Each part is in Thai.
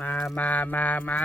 มามามามา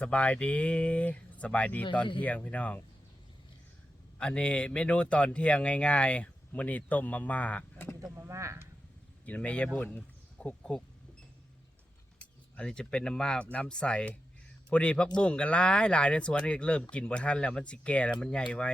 สบายดี สบายดีตอนเที่ยงพี่น้อง อันนี้เมนูตอนเที่ยงง่ายๆมื้อนี้ต้มมาม่ามีต้มมาม่ากินแม่ยายบุญคุกคุกอันนี้จะเป็นน้ำมาน้ำใสพอดีพักบุ้งกันหลายหลายในสวนนี่เริ่มกินบ่ทันแล้วมันสิแก่แล้วมันใหญ่ไว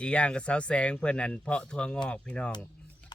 อีกอย่างกับสาวแสงเพื่อนอันเพาะทั่วงอกพี่น้อง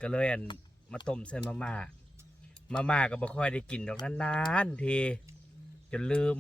ก็เลยอันมาต้มใส่มาม่ามาม่าก็บ่ค่อยได้กินดอกนานๆทีจนลืม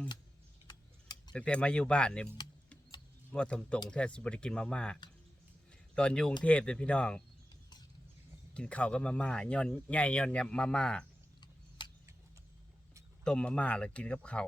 ตั้งแต่มาอยู่บ้านเนี่ยว่าตรงๆแทบสิบ่ได้กินมาม่าตอนอยู่กรุงเทพเลยพี่น้อง กินข้าวกับมาม่าย้อนใหญ่ย้อนยมาม่าต้มมาม่าแล้วกินกับข้าว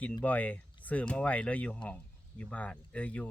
กินบ่อยซื้อมาไว้เลยอยู่ห้องอยู่บ้าน เอออยู่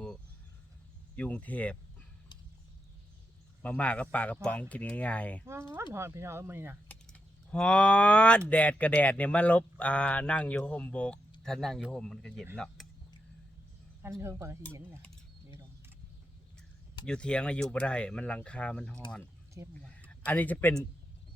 ยู่กรุงเทพมาม่ากับปลากระป๋องกินง่ายฮ้อนฮ้อนพี่น้องเอ้ยมื้อนี้น่ะๆฮอดแดดกระแดดเนี่ยมาลบอ่านั่งอยู่ห่มโบก ถ้านั่งอยู่ห่มมันก็เย็นเนาะทันเทิงเปิดสิเย็นน่ะนี่ลงอยู่เทียงอายุบ่ได้ มันหลังคามันฮ้อน เข้มว่ะอันนี้จะเป็น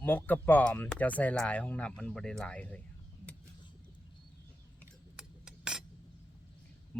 มกกระป๋อมเจะใส่หลายห้องน้ำมันบริหลายเลย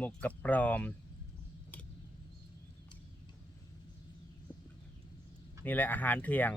มกกระปรอม นี่แหละอาหารเที่ยง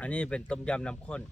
อันนี้เป็นต้มยำน้ำข้น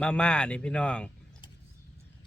มาม่านี่พี่น้อง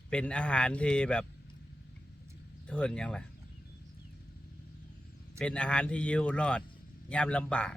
เป็นอาหารที่แบบเทินยังไงเป็นอาหารที่อยิวรอดยามลำบาก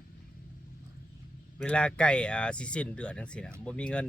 เวลาใกล้อ่าสิสิ้นเดือนจังสินะบ่มีเงิน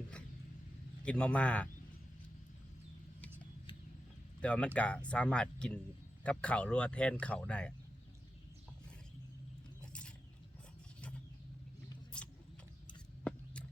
กินมาม่าแต่ว่ามันก็สามารถกินกับเข้าหรือว่าแทนเข้าได้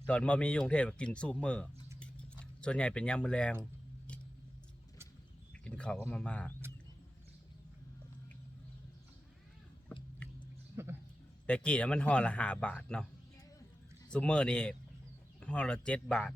ตอนมามียุงเทพกินซูเมอร์ ส่วนใหญ่เป็นยามมือแรงกินเขาก็มาม่าแต่กี่นะมันห่อละห้าบาทเนาะซูเมอร์นี่ห่อละเจ็ดบาท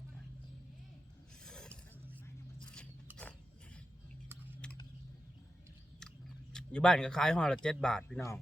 อยู่บ้านก็ขายห่อละเจ็ดบาทพี่น้อง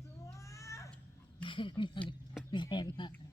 แม่นน่ะเ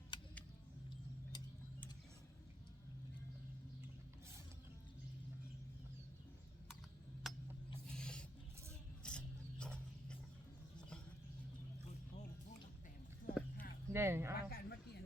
ด่นเอาว่ากันมากิน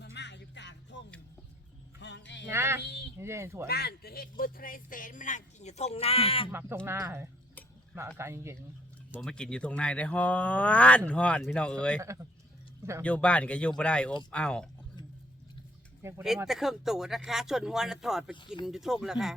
มาม่าอยู่กลางทุ่งห้องแอร์นะก็มีนี่เด่นสวยบ้านก็เฮ็ดเบดไทรแสนมานั่งกินอยู่ทุ่งนาหมักตรงหน้าเลยหมักอากาศเย็นผมมากินอยู่ตรงในได้ฮ้อนฮ้อนพี่น้องเอ้ยๆอยู่บ้านก็อยู่บ่ได้อบอ้าวเฮ็ดบ่เฮ็ได้ดว่าแต่เครื่องตูดนะคะชวนหัวแล้วถอดไปกินอยู่ทุ่งแล้วค่ะ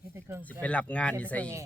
เฮ็ดแต่เครื่องสิไปรับงานอยู่ใส่อีก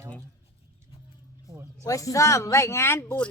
โอ้ยไว้ซ่อมไว้งานบุญ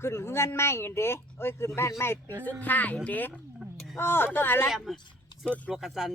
ขึ้นเฮือนใหม่เด้โอ้ยขึ้นบ้านใหม่ปีสุดท้ายเด้โอ้ต้องอะไรสุดวกสัน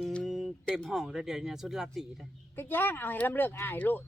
เต็มห้องแล้วเดี๋ยวนี้สุดลาตรีเลยก็ย่างเอาให้ลำเลือกอายลูก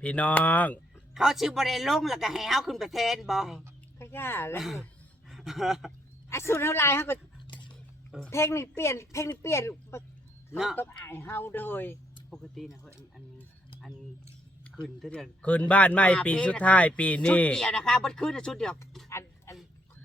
พี่น้อง เขาชื่อบริลงแล้วก็ให้เฮาขึ้นไปแทนบ่ก็ย่าแล้วไอ้สุดเท่าไรเขาก็เทคนิคเปลี่ยนเทคนิคเปลี่ยนเขาต้องอายเฮาเด้อปกตินะเฮ้ยอันอัน ขึ้นเท่าเดียวคืนบ้านใหม่ปีสุดท้ายปีชุดนี้เดียวนะคะบัดขึ้นน่ะชุดเดียว อันอัน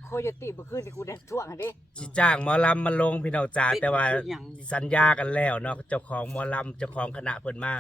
โคโยตี้บ่ขึ้นที่กูได้ท่วงอันนี้สิจ้างหมอลำมาลงพี่น้องจ๋าแต่ว่าชุดหยังนี่สัญญากันแล้วเนาะเจ้าของหมอลำเจ้าของคณะเพิ่นมา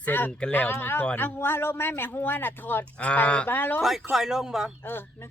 เซ็นกันแล้วเมื่อก่อนเอาหัวลงแม่แม่หัวน่ะถอดอ่า ไปมาลงค่อยค่อยลงบ่เออนึก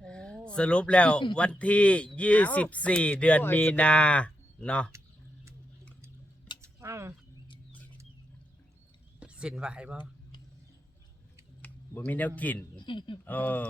โอ้สรุปแล้ววันที่ 24 เดือนมีนาเนาะ อ้าว สินไหวบ่บ่มีแนวกิน เออ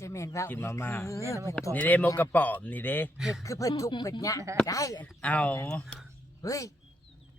จะแม่นว่ากินมาม่าเออมันตกนี่เด้หมกกระป๋อมนี่เด้ คือเพิ่นทุกข์เพิ่นยะได้อันเอาเฮ้ย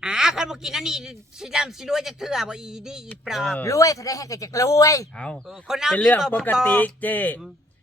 อ่าคันบ่กินอันนี้สิดำสิรวยจักเทื่อบ่อีดีอีปลอบเออรวยถ้าได้ให้ก็จักรวยเอาเออคนเอาเป็นเรื่องบ่ปกติเจ้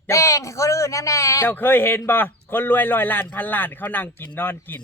แบ่งให้คนอื่นแน่เจ้าเคยเห็นบ่คนรวยร้อยล้านพันล้านเขานั่งกินนอนกิน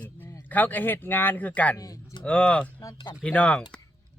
เขาก็เฮ็ดงานคือกัน เออๆนอนตัดพี่น้อง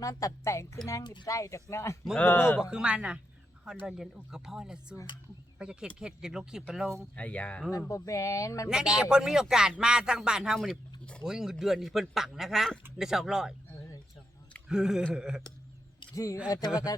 นอนตัดแต่งคือนั่งกินได้ดอกเนาะมึงเอบ่อรู้บ่คือมันน่ะฮอนดอนเรียนอุกกับพ่อละสู้ไปจะเข็ดเข็ดๆเดี๋ยวลงคลิปไปลงไอ้ยามันบ่แบนมันนั่นนี่เพิ่นมีโอกาสมาทางบ้านเฮามื้อนี้โอ้ยเงินเดือนนี่เพิ่นปังนะคะได้200เออสองที่เออแต่ว่าก็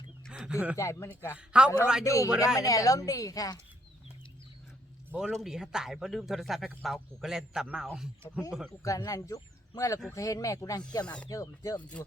ดีใจมันก็เฮาบ่ว่าอยู่บ่ได้มันนะอารมณ์ดีค่ะโบลมณ์ดีถ้าตายเพราะลืมโทรศัพท์ในกระเป๋ากูก็เล่นต่ำเมากูก็นั่นยุคเมื่อแล้วกูเคยเห็นแม่กูนั่งเจียมอะเจิมเจิมอยู่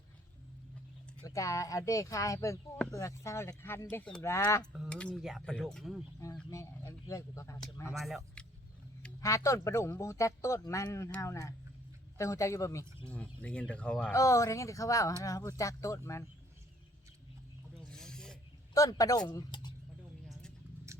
แล้วก็เอาเด้คายให้เบิ่งโอ้เปลือกเศร้าละคันเด้เพิ่นว่าเออมียาประดุงเออแม่เลื่อยกูก็พาขึ้นมาเอามาแล้วหาต้นประดุ่งบ่ฮู้จักต้นมันเฮาน่ะแต่ฮู้จักอยู่บ่มีอืมได้ยินแต่เขาว่าโอ้ได้ยินแต่เขาว่าเฮาฮู้จักต้นมัน ต้นประดุ่ง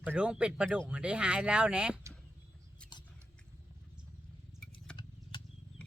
ประดุงเป็นประดุงได้หายแล้วแนะ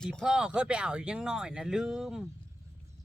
ที่พ่อเคยไปเอาอยู่ยังน้อยนะลืม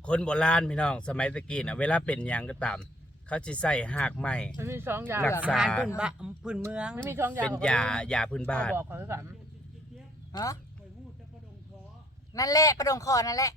คนโบราณพี่น้อง สมัยตะกี้น่ะเวลาเป็นหยังก็ตาม เขาสิใส่หากไม้ มันมีสองอย่างรักษาอาหารพื้นบ้านพื้นเมืองมันมีสองอย่างเป็นยายาพื้นบ้าน บอกเขาไว้ก่อนฮะนั่นแหละประดุ่งคอนั่นแหละ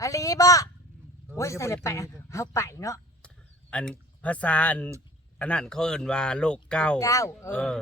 อลีบ่โอ้ยใส่เลยไปเฮาไปเนาะอันภาษาอันอันนั้นเขาเอิ้นว่าโลกเก้า เก้าเอเอออ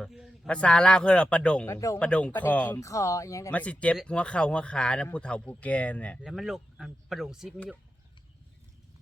ภาษาลาวเขาเรียกว่าประดงประดุ่งประดงคอประดุ่งคออหยังมันสิเจ็บหัวเข่าหัวขานะผู้เฒ่าผู้แก่เนี่ยแล้วมันลูกอันประดุงซิปมีอยู่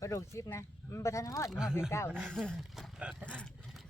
ประดุ่งซิปนะมันบ่ทันฮอดฮอดเป็นเก้านะ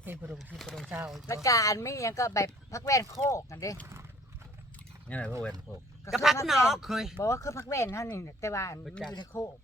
เห็นประดงที่ประดงเช้าแล้วก็อันมีหยังก็แบบพักแว่นโคกกันเด้นี่นแหละพวกเวนพวกกระพักนอกเคยบอกว่าคือพักแว่นเท่านี้แต่ว่าอันมันอยู่ในโคก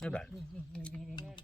นี่แบบนี่นี่นี่นี่นี่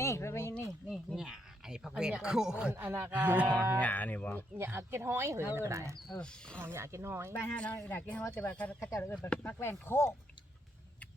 นี่ไปไปนี่นี่นี่ เนี่ยไอ้พักอันเวทเนี้ยคู่ อันนากาอ๋อหยานี่บ่อยากกินห้อยเหรอเขาเนี่ยเอิ้ก็นได้เอออ๋ออยากกินห้อยบ้านห้าน้อยอยากกินว่าแต่ว่าเขาเขาเจะเอิ้นพักแว่นโคก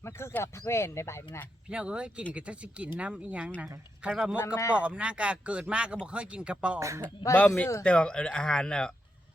มันคือกับพักแว่นในใบมันน่ะพี่น้องเอ้ยกินก็จะสิกินน้ำอีหยังนะคันว่ามกกระป๋อมนะกะเกิดมากก็บอกเคยกินกระป๋อมบ่มีแต่ว่าอาหารน่ะ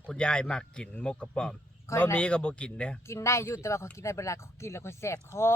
คุณยายมักกินมกกระป๋อมค่อยบ่น่ะมีก็บ่กินเด้อกินได้อยู่แต่ว่าเขากินได้เวลาเขากินแล้วเขาแสบคอ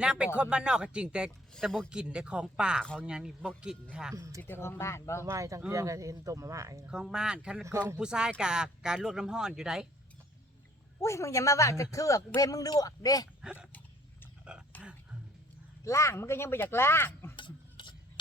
นางเป็นคนบ้านนอกก็จริงแต่แต่บ่กินได้ของป่าของหยังนี่บ่กินค่ะ จิตของบ้านบ่บ่ไหวทางเที่ยงก็เห็นต้มมาม่าอีกของบ้านคันของผู้ชายกะการลวกน้ำห้อนอยู่ไดอุ้ยมึงอย่ามาว่าจะเคือกูเห็นมึงลวกเด้ล่างมันก็ยังไปจากล่าง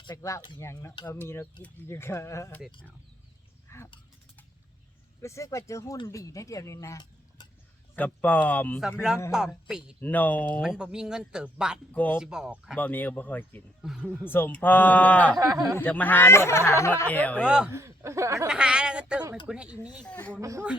แต่ว่าอีหยังเนาะเรามีเรากินอยู่ค่ะเสร็จแล้วรู้สึกว่าจะหุ้นดีนะเดี๋ยวนี้นะ กระป๋อมสำรองปอมปีดโน มันบ่มีเงินเติบบัตรกบ สิบอกค่ะ บ่มีก็บ่ค่อยกิน สมพ่อจะมาหาโนดมาหาโนดเอวอยู่มันมาหาแล้วก็เติมให้กูในอีนี่กูบ่มีเงิน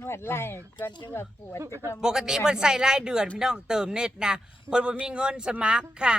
นวดไล่ก่อนจะว่าปวดจะว่าปกติเพิ่นใส่รายเดือนพี่น้องเติมเน็ตนะเพิ่นบ่มีเงินสมัครค่ะ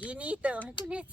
อีนี่เติมให้กูเน็ต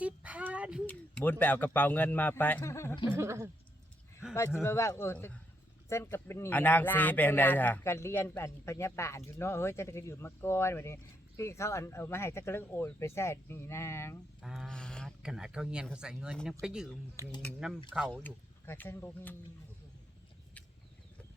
10,000บุญไปเอากระเป๋าเงินมาไป ว่าจะว่าเออเส้นกับเป็นหนีอะนางสีเป็นไงจ๊ะการเรียนปันพยาบาลอยู่เนาะเฮ้ยจะก็อยู่มาก่อนวันนี้ที่เขาอันเอามาให้จะก็เลิกโอนไปแซ่หนีนางปาดขนาดเขาเงียนเขาใส่เงินยังไปยืมน้ำเขาอยู่ก็ฉันบ่มี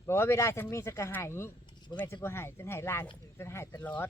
บอกว่าเวลาฉันมีสกหายบ่แม่นฉันบ่หายฉันหายลานฉันหายตลอด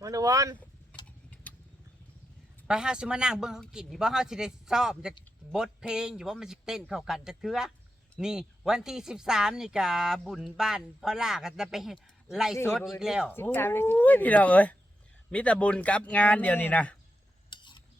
วันเดอร์วันไปเฮาสิมานั่งเบิ่งเขากินนี่บ่เฮาสิได้ซ้อมจะบทเพลงอยู่ว่ามันสิเต้นเข้ากันจะเทื่อ นี่วันที่13นี่ก็บุญบ้านพ่อล่าก็จะไปไล่สดอีกแล้วสิบสามเลยสิโอ้ยพี่น้องเอ้ยมีแต่บุญกับงานเดียวนี่นะ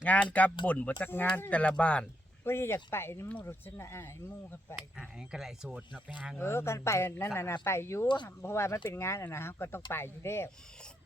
งานกับบุญบ่จักงานแต่ละบ้านว่าอยากไปนี่หมู่รถฉันน่ะอายหมู่กันไปอ่าอันนก็ไล่สดเนาะไปหาเงิเอนอกันไปนั่นน่ะนะไปอยู่เพราะว่ามันเป็นงานอะนะก็ต้องไปอยู่แล้ว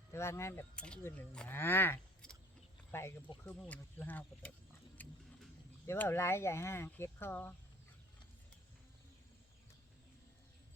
แต่ว่างานแบบคนอื่นหนึ่งนะไปกับบุคือหมู่นะคือห้าวก็แบบเดี๋ยวว่าร้ายใหญ่ห้างเก็บคอ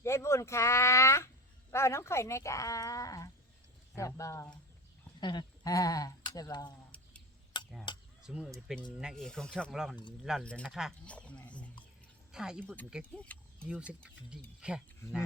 ยายบุญค่ะเปล่าน้ำข่อยในอยกาเสียบอเสียบอจ้ะสมมุติเป็นนางเอกของช่องร่อนร่อนแล้วนะคะถ้าญี่ปุ่นก็วิวสิดีค่ะนะ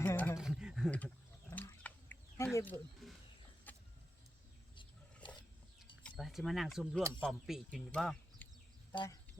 ให้ยายบุญไปจะมานั่งซุ่มร่วมปอมปีกินอยู่บ่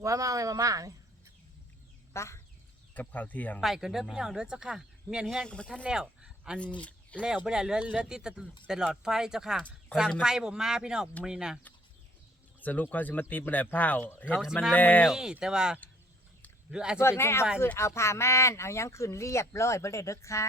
ว่ามาไหมมาม่านี่ปะ กับข้าวเที่ยงไปกันเด้อพี่น้องเด้อเจ้าค่ะเมียนเฮือนกับท่านแล้ว อันแล้วบ่ได้เหลือเหลือติดแต่แต่หลอดไฟเจ้าค่ะสร้างไฟบ่มาพี่น้องมื้อนี้นะสรุปเขาสิมาติดบ่ได้เผาเฮ็ดเขาให้สิมันมาแล้มื้อวนี้แต่ว่า หรืออาจพจะวกเป็นนั้ช่วนงเอาบ่ายคืนเอาผ้าม่านเอายังคืนเรียบร้อยบ่เลยเด้อค่ะ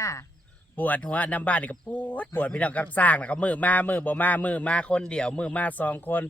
ปวดหัวน้ำบ้านนี่ก็ปวดปวดพี่น้องกับสร้างแล้วก็มือมามือบ่มามือมาคนเดียวมือมาสองคน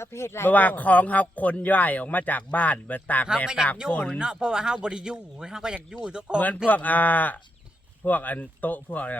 เขาเพศไรเพราะว่าของเฮาคนย่อยออกมาจากบ้านไปตากเฮาแดดก็อยาตากกอยู่ฝนเนาะเพราะว่าเฮาบ่ได้อยู่เฮาก็อยากอยู่ทุกคนเหมือนพวกอ่าพวกอันโต๊ะพวกอะไร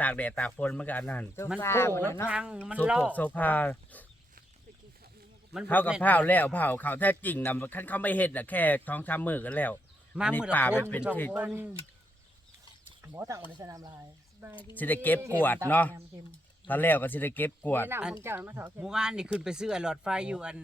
ตากแดดตากฝนมันก็อันนั้นมันโอ้โผล่โหแล้วเนาะพังมันโซลอโพกกโซฟามันเผากับเผาแล้วเผาเขาแท้จริงนะคันเขาไม่เฮ็ดน่ะแค่ท้องช้ำมือกันแล้วมามื้ออันนี้ป่าละมัคนนเป็นสองที่คนบ่ต่างบ่ได้สนามลายสิได้เก็บกวาดเนาะ ตอนแล้วก็สิได้เก็บกวาด น้ำของเจ้ามาเถาะเมื่อวานนี่ขึ้นไปซื้อหลอดไฟอยู่อัน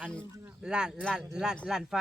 อันร้านร้านร้านร้านไฟ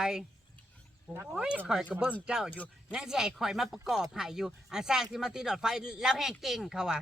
โอ้ยข่อยก็เบิ่งเจ้าอยู่ยังสิให้ข่อยมาประกอบให้อยู่อันสร้างที่มาติดหลอดไฟแล้วแห้งเก่งเขาว่ะ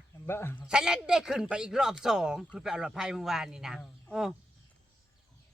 ฉันเล่นได้ขึ้นไปอีกรอบสองขึ้นไปเอาหลอดไฟเมื่อวานนี่นะโอ้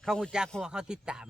เขาหูจักเพราะว่าเขาติดตาม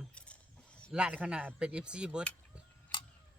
ร้านเขาน่ะเป็นเอฟซีบด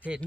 เห็น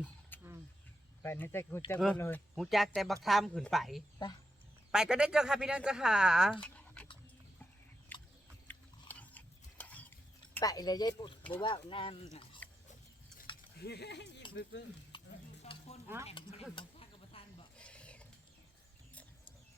ไปนี่จะกูจะเออเลยหูจักแต่บักทามขึ้นไป ไปก็ได้เจ้าค่ะพี่น้องเจ้าค่ะ ไปเลยยายปุดบอกว่าน้ำน่ะ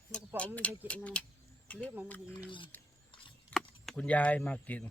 มันกระป๋องมันใช้กินนะเลือกมันมาให้มีคุณยายมากิน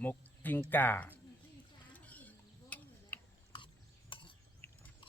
หมกกิงก่า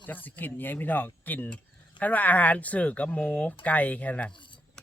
จักสิกินอิหยังพี่น้องกิน คันว่าอาหารสื่อกับหมูไก่แค่นั้น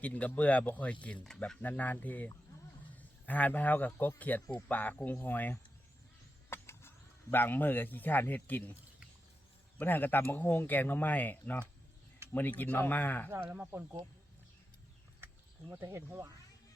กินกับเบื่อบ่ค่อยกินแบบนานๆทีอาหารบ้านเฮากับกบเขียดปูปลากุ้งหอย บางมื้อก็ขี้ข้านเฮ็ดกินบ่ทันก็ตำมักโฮงแกงหน่อไม้เนาะมื้อนี้กินมาม่าเราแล้วมาปนกบผมว่าจะเห็นหัว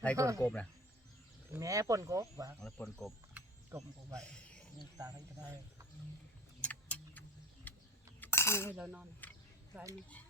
ไทยกลกบนะแม่ปนกบว่ะแล้วปนกบกบกบไปนี่ตาให้ก็ได้นี่ให้เรานอนใช่ไหมให้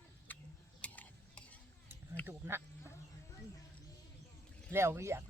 ถูกนะแล้วเรียก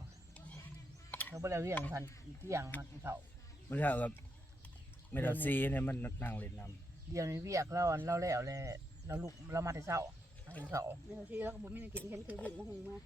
เราไปแล้วเรียกทันเที่ยงมากินข้าวไม่ใช่กับเมทัลซีเนี่ยมันนั่งเล่นน้เดี๋ยวนี้เรียกเราเราแล้วแหละเราลุกเรามาแต่เช้าเห็นเขาไม่เอาที่แล้วก็บ่มีอะไรกินเห็นคือบุกมาหุงมา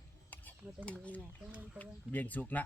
มันจะเห็นยังไงก็เห็นก็เห็นำเบียงสุกนะ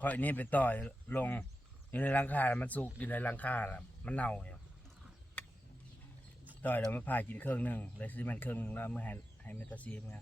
คอยนี่ไปต่อยลงอยู่ในรังคา มันสุกอยู่ในรังคาแล้วมันเน่าอยู่ ต่อยแล้วมันพากินเครื่องหนึ่งเลยซื้อมันเครื่องหนึงแล้วเมื่อให้ให้เมทัลซีเมื่อ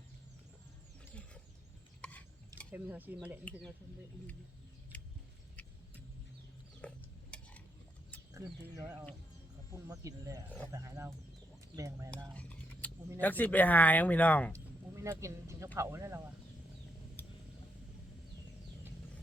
เคยมีเขาชีมาเล่นคือเราทำเลยอืมขึ้นที่ร้อยเอาข้าวปุ้นมากินเลยเอาไปหาเราแบ่งไปให้เราบ่มีแนวจักสิไปหายังพี่น้องบ่มีแนวกินกินกับเขาแล้วเราอะ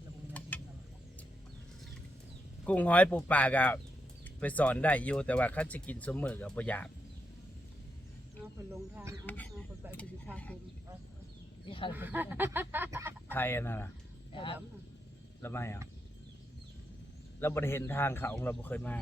เราบ่มีแนวกินเราอะกุ้งหอยปูปลากับไปสอนได้อยู่แต่ว่าคันสิกินสมมือกับบ่อยาก เอาคนลงทางเอาเอาคนไปคือทาคุณที่หันไทยอันนั้นน่ะแต่ดำแล้วไม่อะเราบ่ได้เห็นทางเขาเราบ่เคยมา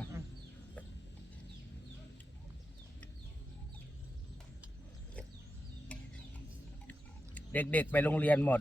เด็กๆไปโรงเรียนหมด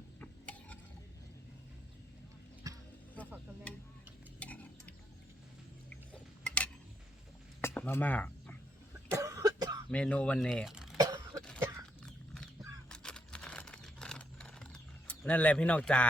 ก็ขอกันแรงมาม่า เมนูวันนี้ นั่นแหละพี่น้องจ๋า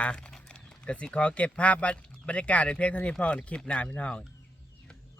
กสิขอเก็บภาพบรรยากาศในเพียงเท่านี้พอในคลิปหน้าพี่น้อง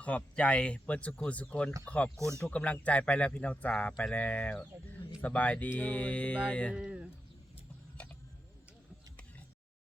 ขอบใจเปิดสุขุสุคนขอบคุณทุกกำลังใจไปแล้วพี่น้องจ๋าไปแล้ว สบายดี สบายดี